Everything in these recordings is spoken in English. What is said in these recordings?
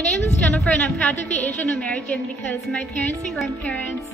My name is Jennifer and I'm proud to be Asian American because my parents and grandparents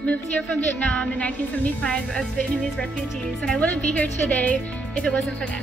moved here from Vietnam in 1975 as Vietnamese refugees and I wouldn't be here today if it wasn't for them.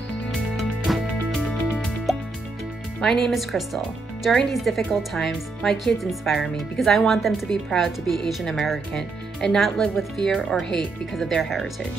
My name is Crystal. During these difficult times, my kids inspire me because I want them to be proud to be Asian American and not live with fear or hate because of their heritage.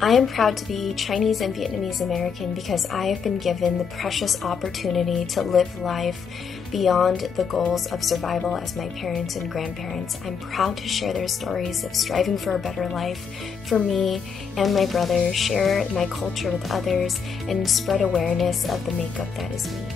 I am proud to be Chinese and Vietnamese American because I have been given the precious opportunity to live life beyond the goals of survival as my parents and grandparents. I'm proud to share their stories of striving for a better life for me and my brother, share my culture with others, and spread awareness of the makeup that is me.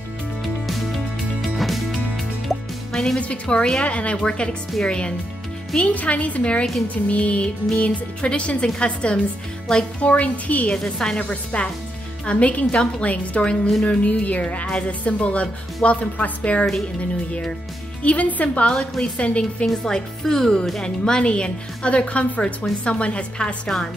My name is Victoria and I work at Experian. Being Chinese American to me means traditions and customs like pouring tea as a sign of respect, uh, making dumplings during Lunar New Year as a symbol of wealth and prosperity in the new year, even symbolically sending things like food and money and other comforts when someone has passed on.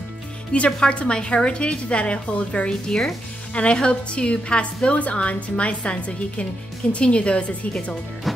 These are parts of my heritage that I hold very dear, and I hope to pass those on to my son so he can continue those as he gets older.